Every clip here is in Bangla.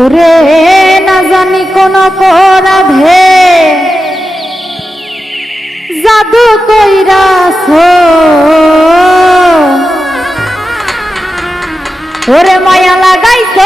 ওরে না জানি কোন অপরাধে। জাদু কইরাছ ওরে মায়া লাগাইছ।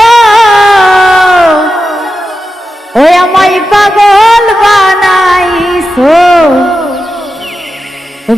ওই আমায় পাগল বানাইছ।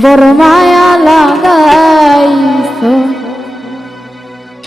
বড় মায়া লাগাইছ।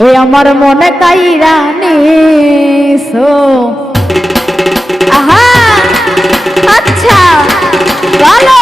ওই আমার মনে কাইরা নিছো। আহা আচ্ছা বলো।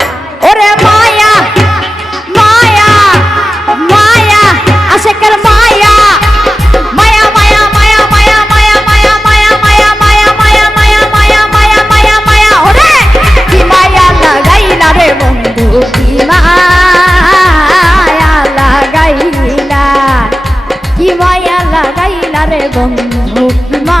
লাগাইলা রে বন্ধু মা।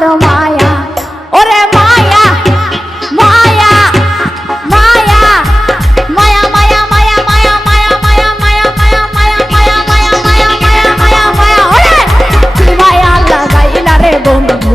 তোর মায়া ওরে মায়া মায়া মায়া মায়া মায়া মায়া মায়া মায়া মায়া মায়া মায়া মায়া মায়া মায়া মায়া মায়া মায়া মায়া ওরে মায়া লাগাইলা রে বন্ধু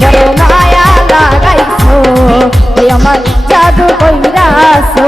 বড় মায়া লাগাইছো আমার জাদু কইরাছো